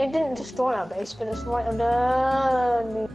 It didn't destroy our base, but it's right under.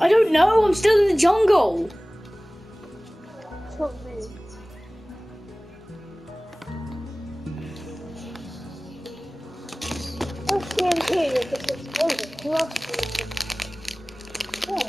I don't know. I'm still in the jungle. It's not me. What's TNT if it's exploding? Who else is it? Yeah.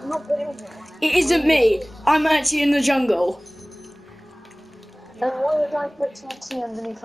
I'm not it. It isn't me. I'm actually in the jungle. Then why would I put TNT underneath?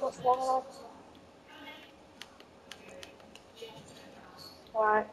What's wrong with Alright.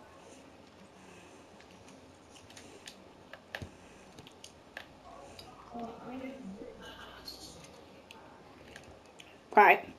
Right.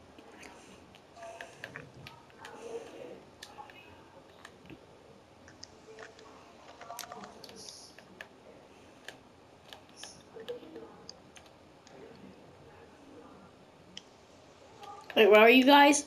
Wait, where are you guys?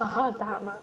I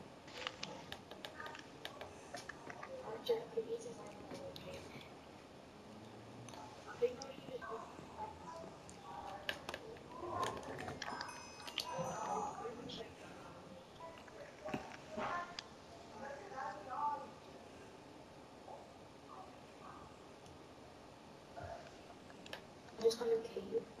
heard that, man.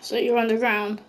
So you're on the underground.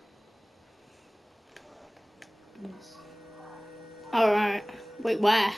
Alright. Wait, where?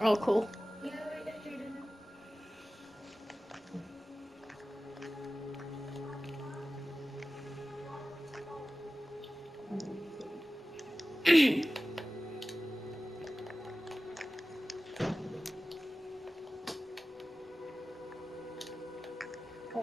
Oh, cool.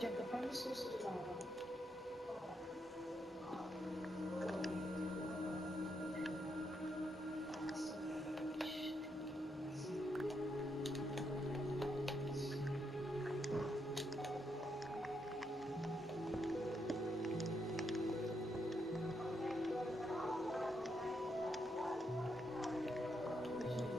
The 式是吧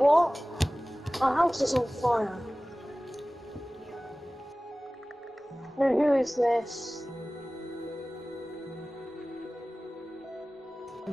what? Our house is on fire. No, who is this?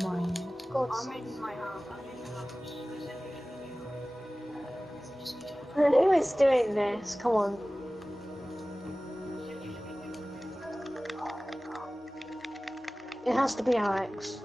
Mine. God's making my house. And who is doing this? Come on. It has to be Alex.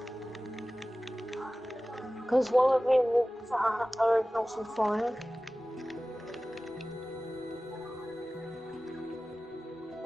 Because one of you walked our our house on fire.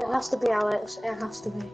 It has to be Alex. It has to be.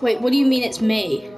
Wait, what do you mean it's me?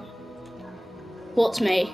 What's me?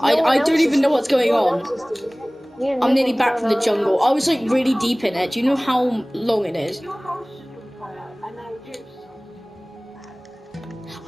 I, No one I don't even know what's going No on. else is doing it. You and I'm nearly back from the jungle. I was like really deep in it. Do you know how long it is? Your house is on fire, and now juice.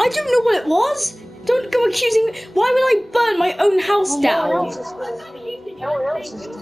I don't know what it was. Don't go accusing me. Why would I burn my own house No one down? else is doing. No one else is.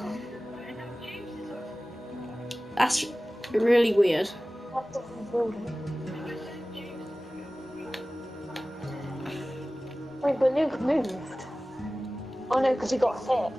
That's really weird. Wait, but Luke moved. Oh no, because he got hit.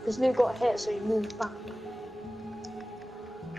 Because Luke got hit, so he moved back.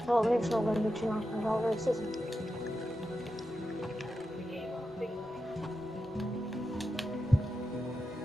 Well, Luke's not going to be too happy about this,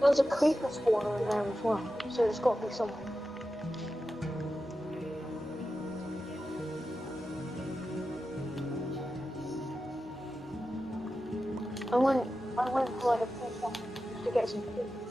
There's a creeper spawner in there as well, so it's got to be somewhere. I went, I went for like a just to get some food.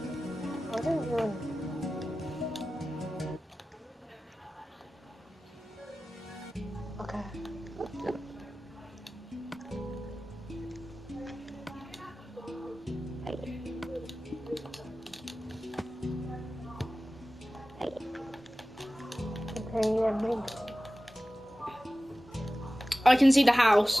I can see the house.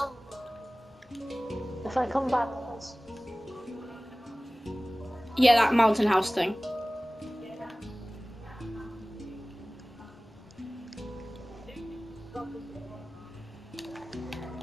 If I come back, Yeah, that mountain house thing.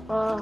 uh,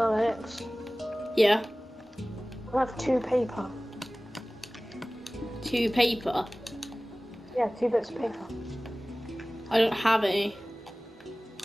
Alex, Yeah. I have two paper. Two paper. Yeah, two bits of paper. I don't have any.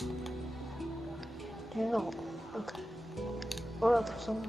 Do you not? Okay. Or I'll put some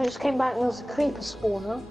I just came back and there was a creeper spawner.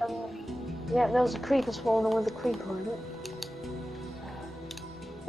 Um, yeah, there was a creeper spawner with a creeper in it.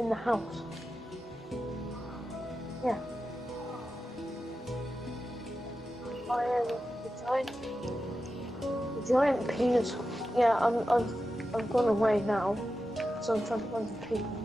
In the house. Yeah. I am the giant, the giant penis. Yeah, I'm, I've, I've gone away now, so I'm trying to find the people.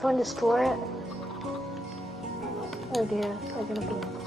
Try and destroy it. Oh dear, they're gonna be.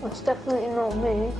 That's definitely not me.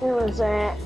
Who was that?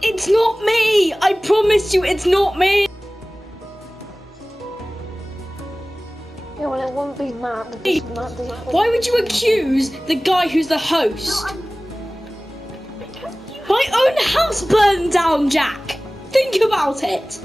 It's not me! I promise you, it's not me! Doesn't. Why would you accuse the guy who's the host? My own house burned down, Jack! Think about it!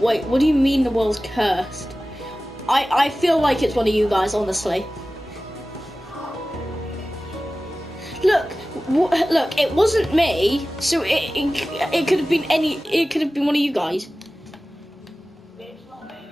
Wait, what do you mean the world's cursed? I, I feel like it's one of you guys, honestly. Look, look, it wasn't me, so it, it, it could have been any, it could have been one of you guys.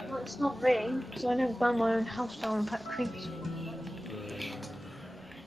Well, it's not me because I don't burn my own house down and put creeps.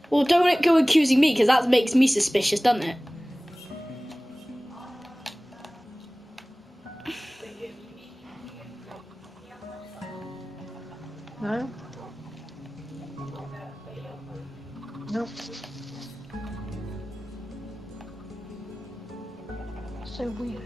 Well, don't go accusing me, because that makes me suspicious, doesn't it? No. Nope. So weird.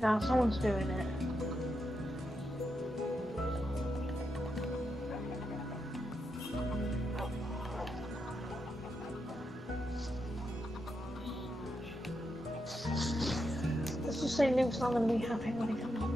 Now someone's doing it. Let's just say Luke's not gonna be happy when he comes home.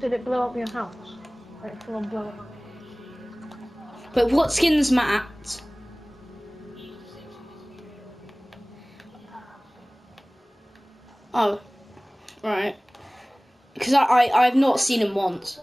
Did it blow up your house? Like blow up. But what skin's Matt? Oh, right. Because I, I I've not seen him once.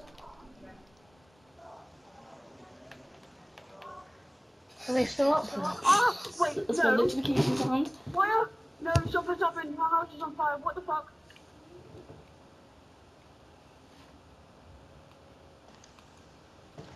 Are they still up for it? Wait, That's my no. notification sound. Why are no something's happened? My house is on fire. What the fuck?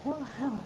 What the hell?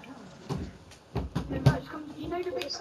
No, guys, come. You know the big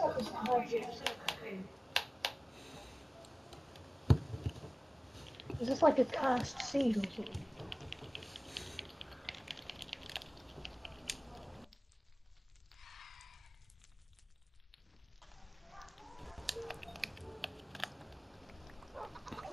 Is this like a cursed seed or something?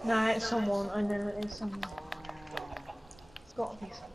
Nah, it's someone. I know it is someone. It's gotta be someone.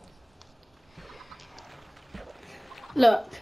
Look,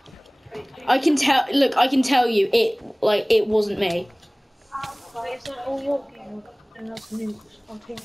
I can tell. Look, I can tell you it. Like it wasn't me. Wait, is that all your game? And that's news. I'll take.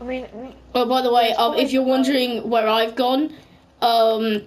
I mean, I mean, Oh, by the way, um, if you're wondering where I've gone, um,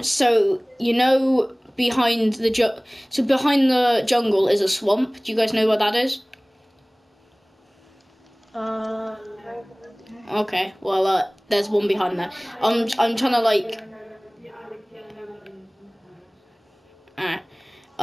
so you know behind the ju- so behind the jungle is a swamp. Do you guys know where that is? uh, Okay, well, uh, there's one behind there. I'm I'm trying to like. Alright.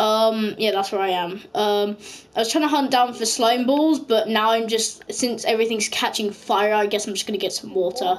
Um, yeah, that's where I am. Um, I was trying to hunt down for slime balls, but now I'm just since everything's catching fire, I guess I'm just gonna get some water.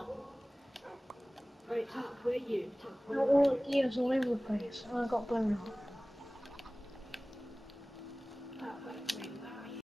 Wait, Tuck, where are you? Tuck, where all the gears all over the place. and I got blown up.